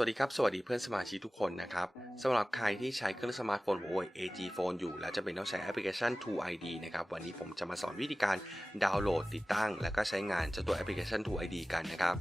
วัสดีครับ สวัสดีเพื่อนสมาชิกทุกคนนะครับสำหรับใครที่ใช้เครื่องสมาร์ทโฟน Huawei AG Phone อยู่ และจะเป็นต้องใช้แอปพลิเคชัน True ID นะครับวันนี้ผมจะมาสอนวิธีการดาวน์โหลดติดตั้ง และก็ใช้งานเจ้าตัวแอปพลิเคชัน True ID กันนะครับ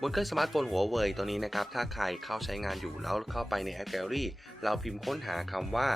บนเครื่องสมาร์ทโฟน Huawei ตัวนี้นะครับถ้าใครเข้าใช้งานอยู่แล้วเข้าไปในแอป Gallery เราพิมพ์ค้นหาคำว่า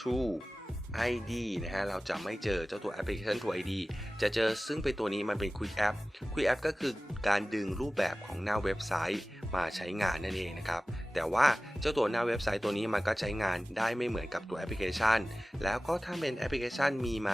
True ID นะฮะเราจะไม่เจอเจ้าตัวแอปพลิเคชัน True ID จะเจอซึ่งเป็นตัวนี้มันเป็น Quick App Quick App ก็คือการดึงรูปแบบของหน้าเว็บไซต์มาใช้งานนั่นเองนะครับ แต่ว่าเจ้าตัวหน้าเว็บไซต์ตัวนี้มันก็ใช้งานได้ไม่เหมือนกับตัวแอปพลิเคชัน แล้วก็ถ้าเป็นแอปพลิเคชันมีไหม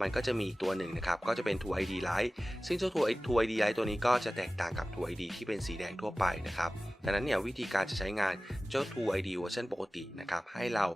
มันก็จะมีตัวหนึ่งนะครับ ก็จะเป็น True ID Lite ซึ่งเจ้าตัว True ID Lite ตัวนี้ก็จะแตกต่างกับ True ID ที่เป็นสีแดงทั่วไปนะครับดังนั้นเนี่ยวิธีการจะใช้งานเจ้า True ID เวอร์ชันปกตินะครับ ให้เรา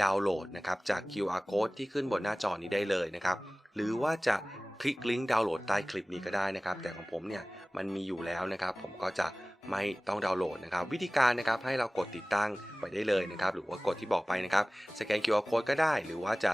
ดาวน์โหลดนะครับจาก QR code ที่ขึ้นบนหน้าจอนี้ได้เลยนะครับ หรือว่าจะ คลิกลิงก์ดาวน์โหลดใต้คลิปนี้ก็ได้นะครับ แต่ของผมเนี่ยมันมีอยู่แล้วนะครับ ผมก็จะไม่ต้องดาวน์โหลดนะครับ วิธีการนะครับให้เรากดติดตั้งไปได้เลยนะครับ หรือว่ากดที่บอกไปนะครับสแกน QR code ก็ได้ หรือว่าจะ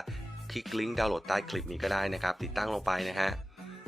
คลิกลิงก์ดาวน์โหลดใต้คลิปนี้ก็ได้นะครับ ติดตั้งลงไปนะฮะ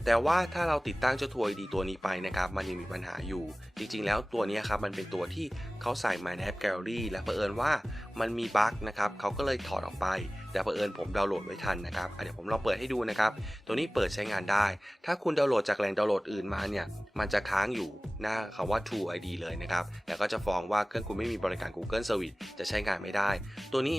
แต่ว่าถ้าเราติดตั้งเจ้าทัวร์ดีตัวนี้ไปนะครับ มันยังมีปัญหาอยู่ ริงๆ แล้วตัวนี้ครับมันเป็นตัวที่เขาใส่มาในแอปแกลเลอรี่และเผอิญว่ามันมีบั๊กนะครับเขาก็เลยถอดออกไป แต่เผอิญผมดาวน์โหลดไว้ทันนะครับเดี๋ยวผมลองเปิดให้ดูนะครับ ตัวนี้เปิดใช้งานได้ ถ้าคุณดาวน์โหลดจากแหล่งดาวน์โหลดอื่นมาเนี่ยมันจะค้างอยู่หน้าคำว่า True ID เลยนะครับแล้วก็จะฟ้องว่าเครื่องคุณไม่มีบริการ Google Service จะใช้งานไม่ได้ ตัวนี้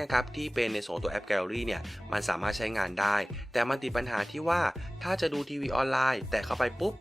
นะครับที่เป็นในส่วนของตัวแอป Gallery เนี่ยมันสามารถใช้งานได้ แต่มันติดปัญหาที่ว่าถ้าจะดูทีวีออนไลน์ แต่เข้าไปปุ๊บ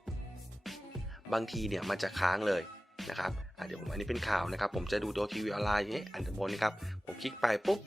บางทีเนี่ยมันจะค้างเลยนะครับเดี๋ยวผมอันนี้เป็นข่าวนะครับ ผมจะดูตัวทีวีออนไลน์อันี้อันบนนะครับ ผมคลิกไปปุ๊บ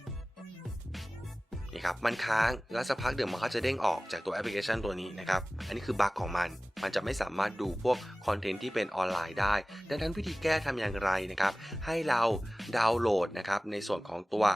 นี่ครับมันค้างแล้วสักพักเดี๋ยวมันก็จะเด้งออกจากตัวแอปพลิเคชันตัวนี้นะครับ อันนี้คือบั๊กของมัน มันจะไม่สามารถดูพวกคอนเทนต์ที่เป็นออนไลน์ได้ ดังนั้นวิธีแก้ทำอย่างไรนะครับ ให้เราดาวน์โหลดนะครับในส่วนของตัว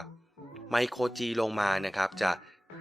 Micro G ลงมานะครับ จะ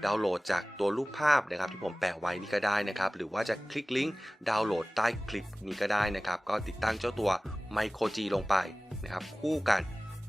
ดาวน์โหลดจากตัวรูปภาพนะครับที่ผมแปะไว้นี่ก็ได้นะครับ หรือว่าจะคลิกลิงก์ดาวน์โหลดใต้คลิปนี้ก็ได้นะครับ ก็ติดตั้งเจ้าตัว Micro G ลงไปนะครับ คู่กัน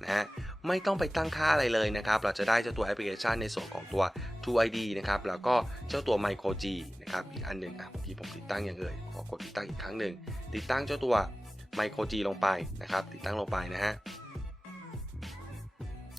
นะฮะไม่ต้องไปตั้งค่าอะไรเลยนะครับ เราจะได้เจ้าตัวแอปพลิเคชันในส่วนของตัว True ID นะครับ แล้วก็เจ้าตัว Micro G นะครับ อีกอันหนึ่งอะเมื่อกี้ผมติดตั้งอย่างเอ่ยขอกดติดตั้งอีกครั้งหนึ่ง ติดตั้งเจ้าตัว Micro G ลงไปนะครับ ติดตั้งลงไปนะฮะ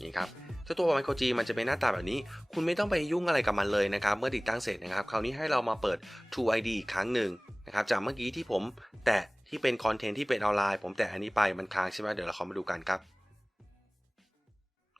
นี่ครับเจ้าตัว Micro G มันจะเป็นหน้าตาแบบนี้ คุณไม่ต้องไปยุ่งอะไรกับมันเลยนะครับ เมื่อติดตั้งเสร็จนะครับ คราวนี้ให้เรามาเปิด True ID อีกครั้งหนึ่งนะครับจากเมื่อกี้ที่ผมแตะที่เป็นคอนเทนต์ที่เป็นออนไลน์ ผมแตะอันนี้ไปมันค้างใช่ไหมเดี๋ยวเราเข้ามาดูกันครับ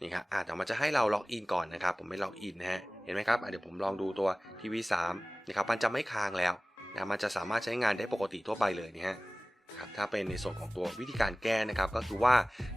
นี่ครับอะเดี๋ยวมันจะให้เราล็อกอินก่อนนะครับ ผมไม่ล็อกอินนะฮะเห็นไหมครับอะเดี๋ยวผมลองดูตัวทีวี3นะครับมันจะไม่ค้างแล้วนะมันจะสามารถใช้งานได้ปกติทั่วไปเลยนะฮะ ครับถ้าเป็นในส่วนของตัววิธีการแก้นะครับก็คือว่า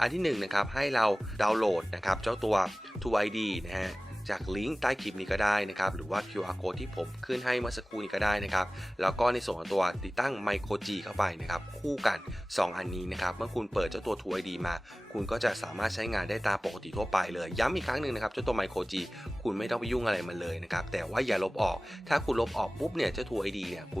อันที่1นงนะครับให้เราดาวน์โหลดนะครับเจ้าตัว True ID นะฮะ จากลิงก์ใต้คลิปนี้ก็ได้นะครับหรือว่า QR code ที่ผมขึ้นให้เมื่อสักครู่นี้ก็ได้นะครับแล้วก็ในส่วนของตัวติดตั้ง Micro G เข้าไปนะครับคู่กัน 2 อันนี้นะครับเมื่อคุณเปิดเจ้าตัว True ID มา คุณก็จะสามารถใช้งานได้ตามปกติทั่วไปเลย ย้ำอีกครั้งหนึ่งนะครับเจ้าตัว Micro G คุณไม่ต้องไปยุ่งอะไรมันเลยนะครับแต่ว่าอย่าลบออก ถ้าคุณลบออกปุ๊บเนี่ยเจ้า True ID เนี่ยคุ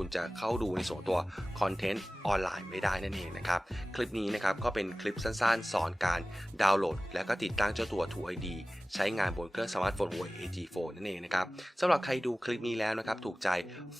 ณจะเข้าดูในส่วนตัวคอนเทนต์ออนไลน์ไม่ได้นั่นเองนะครับคลิปนี้นะครับก็เป็นคลิปสั้นๆ สอนการดาวน์โหลด และก็ติดตั้งเจ้าตัว True ID ใช้งานบนเครื่องสมาร์ทโฟน Huawei AG Phone นั่นเองนะครับสำหรับใครดูคลิปนี้แล้วนะครับถูกใจ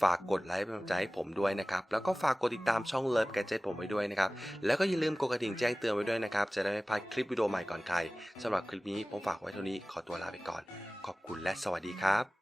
ฝากกดไลค์เป็นกำลังใจให้ผมด้วยนะครับแล้วก็ฝากกดติดตามช่อง Love Gadget ผมไว้ด้วยนะครับแล้วก็อย่าลืมกดกระดิ่งแจ้งเตือนไว้ด้วยนะครับจะได้ไม่พลาดคลิปวิดีโอใหม่ก่อนใครสำหรับคลิปนี้ผมฝากไว้เท่านี้ขอตัวลาไปก่อน ขอบคุณและสวัสดีครับ